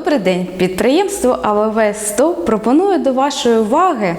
Добрий день! Підприємство АВВ 100 пропонує до вашої уваги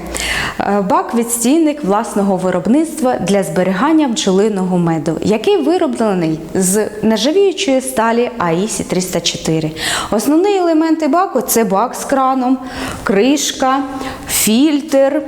е, бак-відстійник власного виробництва для зберігання бджолиного меду, який вироблений з нержавіючої сталі АІСі 304. Основні елементи баку це бак з краном, кришка, фільтр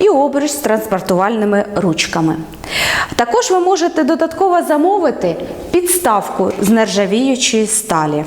і обруч з транспортувальними ручками. Також ви можете додатково замовити підставку з нержавіючої сталі.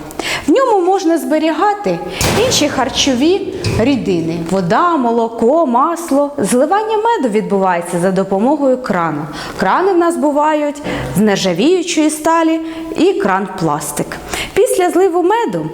В ньому можна зберігати інші харчові рідини: вода, молоко, масло. Зливання меду відбувається за допомогою крану. Крани в нас бувають з нержавіючої сталі і кран пластик. Після зливу меду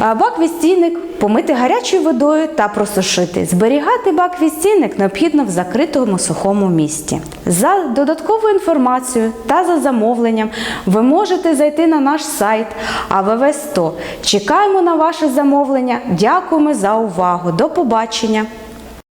а, бак-відстійник помити гарячою водою та просушити. Зберігати бак-відстійник необхідно в закритому сухому місці. За додатковою інформацією та за замовленням ви можете зайти на наш сайт АВВ 100. Чекаємо на ваше замовлення. Дякуємо за увагу. До побачення!